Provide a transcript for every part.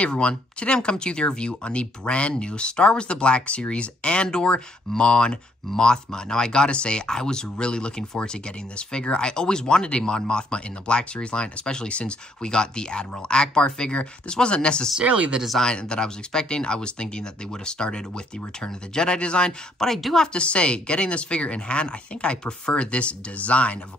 Hey everyone, today I'm coming to you with a review on the brand new Star Wars The Black Series Andor Mon Mothma. Now I gotta say, I was really looking forward to getting this figure. I always wanted a Mon Mothma in the Black Series line, especially since we got the Admiral Ackbar figure. This wasn't necessarily the design that I was expecting. I was thinking that they would have started with the Return of the Jedi design, but I do have to say, getting this figure in hand, I think I prefer this design of a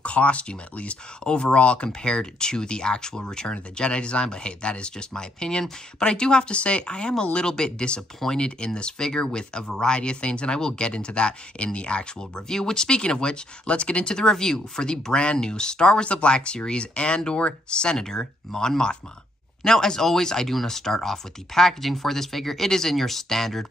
costume at least overall compared to the actual Return of the Jedi design, but hey, that is just my opinion. But I do have to say, I am a little bit disappointed in this figure with a variety of things, and I will get into that in the actual review, which speaking of which, let's get into the review for the brand new Star Wars The Black Series Andor Senator Mon Mothma. Now, as always, I do want to start off with the packaging for this figure. It is in your standard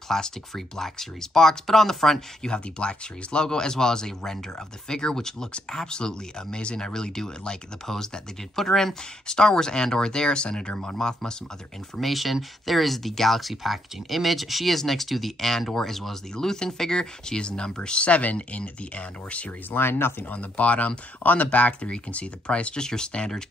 plastic-free Black Series box, but on the front, you have the Black Series logo, as well as a render of the figure, which looks absolutely amazing. I really do like the pose that they did put her in. Star Wars Andor there, Senator Mon Mothma, some other information. There is the Galaxy packaging image. She is next to the Andor, as well as the Luthen figure. She is number 7 in the Andor series line. Nothing on the bottom. On the back there, you can see the price, just your standard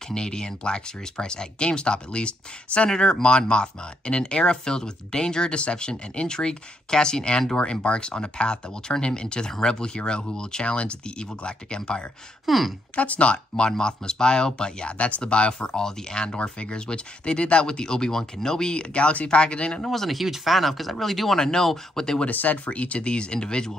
Canadian Black Series price at GameStop, at least. Senator Mon Mothma. In an era filled with danger, deception, and intrigue, Cassian Andor embarks on a path that will turn him into the rebel hero who will challenge the evil Galactic Empire. Hmm, that's not Mon Mothma's bio, but yeah, that's the bio for all the Andor figures, which they did that with the Obi-Wan Kenobi Galaxy packaging, and I wasn't a huge fan of because I really do want to know what they would have said for each of these individual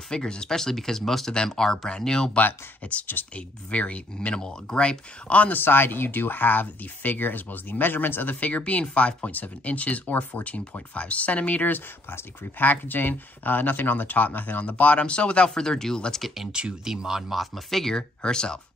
figures, especially because most of them are brand new, but it's just a very minimal gripe. On the side, you do have the figure as well as the measurements of the figure being 5.7 inches or 14.5 centimeters. Plastic-free packaging. Uh, nothing on the top, nothing on the bottom. So without further ado, let's get into the Mon Mothma figure herself.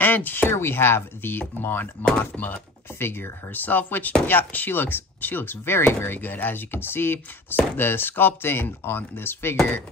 And here we have the Mon Mothma figure herself, which, yeah, she looks she looks very, very good. As you can see, the sculpting on this figure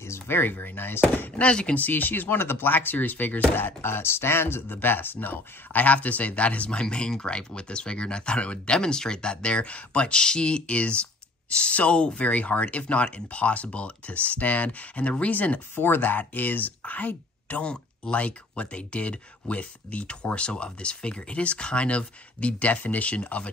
is very, very nice. And as you can see, she's one of the Black Series figures that uh, stands the best. No, I have to say that is my main gripe with this figure, and I thought I would demonstrate that there. But she is so very hard, if not impossible, to stand. And the reason for that is I don't like what they did with the torso of this figure. It is kind of the definition of a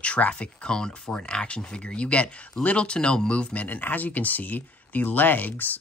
traffic cone for an action figure. You get little to no movement, and as you can see, the legs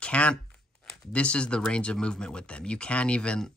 can't, this is the range of movement with them. You can't even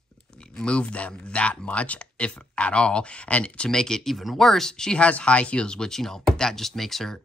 move them that much, if at all. And to make it even worse, she has high heels, which, you know, that just makes her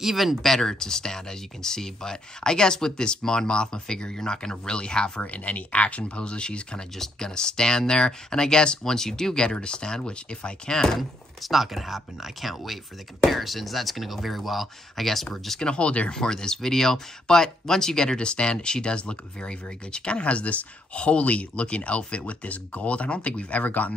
even better to stand, as you can see. But I guess with this Mon Mothma figure, you're not going to really have her in any action poses. She's kind of just going to stand there. And I guess once you do get her to stand, which if I can, it's not going to happen. I can't wait for the comparisons. That's going to go very well. I guess we're just going to hold her for this video. But once you get her to stand, she does look very, very good. She kind of has this holy looking outfit with this gold. I don't think we've ever gotten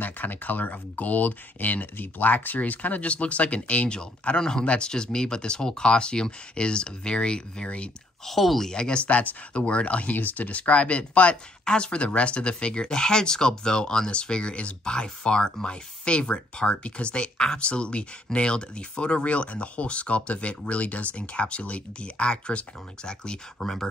that kind of color of gold in the Black series. Kind of just looks like an angel. I don't know that's just me, but this whole costume is very, very holy. I guess that's the word I'll use to describe it. But as for the rest of the figure, the head sculpt, though, on this figure is by far my favorite part because they absolutely nailed the photoreal and the whole sculpt of it really does encapsulate the actress. I don't exactly remember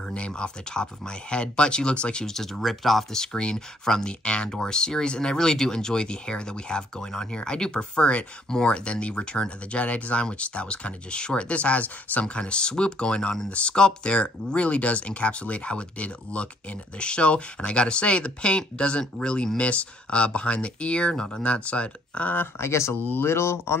her name off the top of my head, but she looks like she was just ripped off the screen from the Andor series, and I really do enjoy the hair that we have going on here. I do prefer it more than the Return of the Jedi design, which that was kind of just short. This has some kind of swoop going on in the sculpt there. Really does encapsulate how it did look in the show, and and I gotta say, the paint doesn't really miss uh, behind the ear, not on that side. Uh, I guess a little on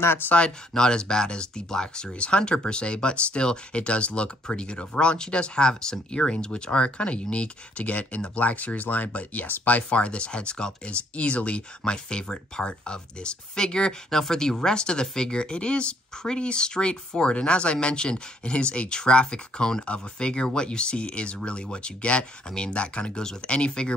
that side, not as bad as the Black Series Hunter per se, but still, it does look pretty good overall. And she does have some earrings, which are kind of unique to get in the Black Series line. But yes, by far, this head sculpt is easily my favorite part of this figure. Now, for the rest of the figure, it is pretty straightforward. And as I mentioned, it is a traffic cone of a figure. What you see is really what you get. I mean, that kind of goes with any figure,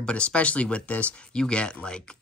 but especially with this, you get like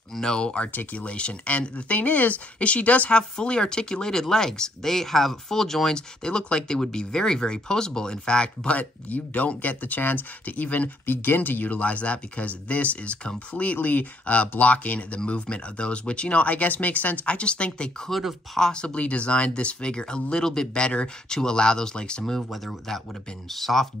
no articulation. And the thing is, is she does have fully articulated legs. They have full joints. They look like they would be very, very posable, in fact, but you don't get the chance to even begin to utilize that because this is completely uh, blocking the movement of those, which, you know, I guess makes sense. I just think they could have possibly designed this figure a little bit better to allow those legs to move, whether that would have been soft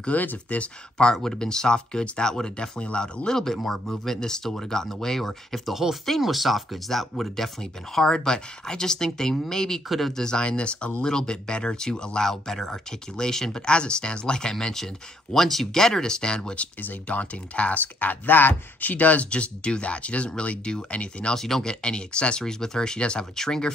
goods. If this part would have been soft goods, that would have definitely allowed a little bit more movement. This still would have gotten in the way, or if the whole thin with soft goods. That would have definitely been hard, but I just think they maybe could have designed this a little bit better to allow better articulation. But as it stands, like I mentioned, once you get her to stand, which is a daunting task at that, she does just do that. She doesn't really do anything else. You don't get any accessories with her. She does have a trigger,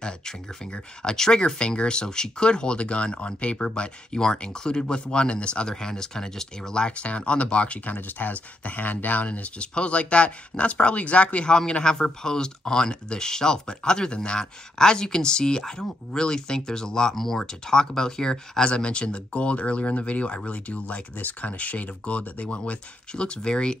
uh, trigger finger, a trigger finger, so she could hold a gun on paper, but you aren't included with one. And this other hand is kind of just a relaxed hand. On the box, she kind of just has the hand down and is just posed like that. And that's probably exactly how I'm going to have her posed on the shelf. But other than that, as you can see, I don't really think there's a lot more to talk about here. As I mentioned, the gold earlier in the video, I really do like this kind of shade of gold that they went with. She looks very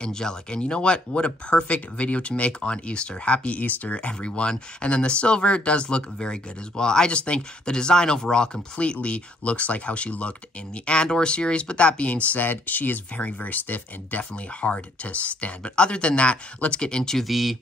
angelic. And you know what? What a perfect video to make on Easter. Happy Easter, everyone. And then the silver does look very good as well. I just think the design overall completely looks like how she looked in the Andor series. But that being said, she is very, very stiff and definitely hard to stand. But other than that, let's get into the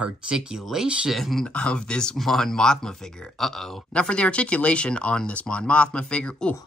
articulation of this Mon Mothma figure. Uh-oh. Now for the articulation on this Mon Mothma figure, ooh,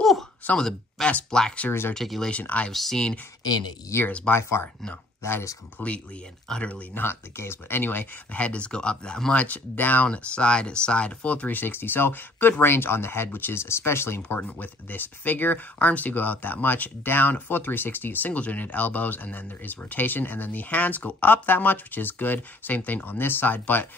ooh, some of the best Black Series articulation I have seen in years, by far. No, that is completely and utterly not the case. But anyway, the head does go up that much, down, side, side, full 360. So good range on the head, which is especially important with this figure. Arms do go out that much, down, full 360, single jointed elbows, and then there is rotation. And then the hands go up that much, which is good. Same thing on this side, but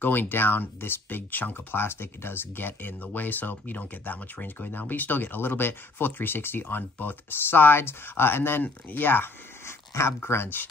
going down, this big chunk of plastic does get in the way. So you don't get that much range going down, but you still get a little bit, full 360 on both sides. Uh, and then, yeah, ab crunch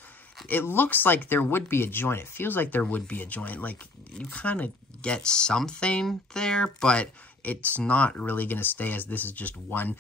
it looks like there would be a joint. It feels like there would be a joint. Like, you kind of get something there, but it's not really going to stay as this is just one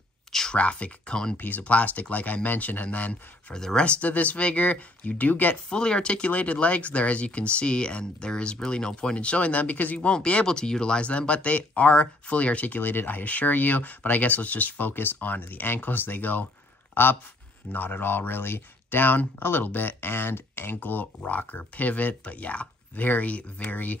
traffic cone piece of plastic like I mentioned. And then for the rest of this figure, you do get fully articulated legs there as you can see. And there is really no point in showing them because you won't be able to utilize them. But they are fully articulated, I assure you. But I guess let's just focus on the ankles. They go up, not at all really down a little bit, and ankle rocker pivot. But yeah, very, very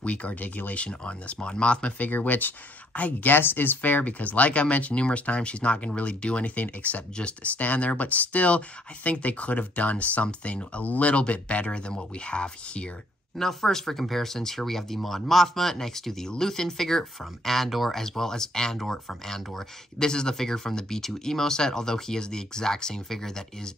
weak articulation on this Mon Mothma figure, which I guess is fair because like I mentioned numerous times, she's not going to really do anything except just stand there. But still, I think they could have done something a little bit better than what we have here. Now, first for comparisons, here we have the Mon Mothma next to the Luthen figure from Andor, as well as Andor from Andor. This is the figure from the B2EMO set, although he is the exact same figure that is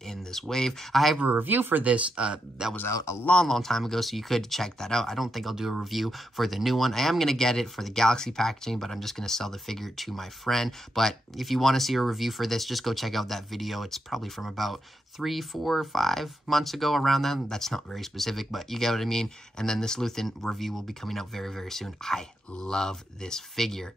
in this wave. I have a review for this uh, that was out a long, long time ago, so you could check that out. I don't think I'll do a review for the new one. I am going to get it for the Galaxy packaging, but I'm just going to sell the figure to my friend. But if you want to see a review for this, just go check out that video. It's probably from about three, four, five months ago around then. That's not very specific, but you get what I mean. And then this Luthen review will be coming out very, very soon. I love this figure.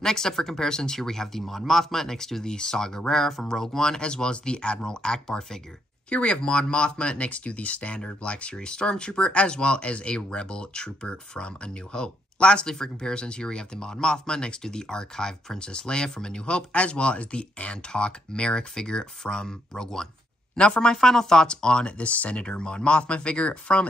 Next up for comparisons, here we have the Mon Mothma next to the Saw Gerrera from Rogue One, as well as the Admiral Ackbar figure. Here we have Mon Mothma next to the standard Black Series Stormtrooper, as well as a Rebel Trooper from A New Hope. Lastly, for comparisons, here we have the Mon Mothma next to the Archive Princess Leia from A New Hope, as well as the Antoc Merrick figure from Rogue One. Now, for my final thoughts on this Senator Mon Mothma figure from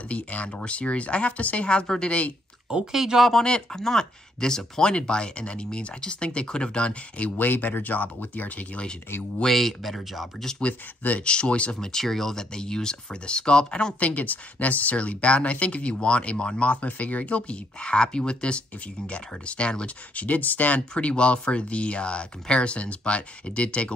the Andor series, I have to say Hasbro did a okay job on it. I'm not disappointed by it in any means. I just think they could have done a way better job with the articulation, a way better job, or just with the choice of material that they use for the sculpt. I don't think it's necessarily bad, and I think if you want a Mon Mothma figure, you'll be happy with this if you can get her to stand, which she did stand pretty well for the uh, comparisons, but it did take a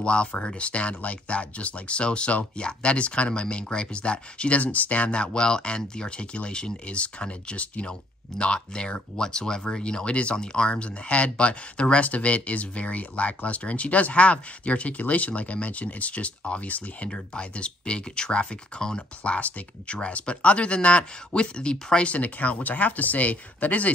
while for her to stand like that, just like so. So, yeah, that is kind of my main gripe, is that she doesn't stand that well, and the articulation is kind of just, you know, not there whatsoever. You know, it is on the arms and the head, but the rest of it is very lackluster. And she does have the articulation, like I mentioned. It's just obviously hindered by this big traffic cone plastic dress. But other than that, with the price and account, which I have to say, that is a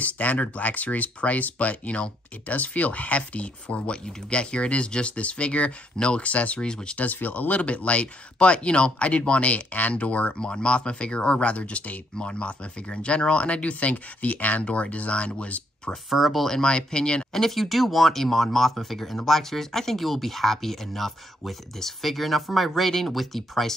standard Black Series price, but, you know, it does feel hefty for what you do get here. It is just this figure, no accessories, which does feel a little bit light. But, you know, I did want a Andor Mon Mothma figure, or rather just a Mon Mothma figure in general. And I do think the Andor design was preferable in my opinion. And if you do want a Mon Mothma figure in the Black Series, I think you will be happy enough with this figure. Now for my rating with the price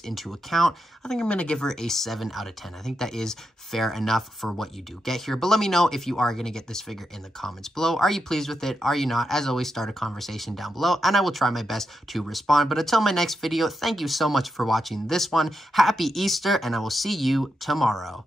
into account, I think I'm going to give her a 7 out of 10. I think that is fair enough for what you do get here. But let me know if you are going to get this figure in the comments below. Are you pleased with it? Are you not? As always, start a conversation down below and I will try my best to respond. But until my next video, thank you so much for watching this one. Happy Easter and I will see you tomorrow.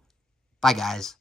Bye guys.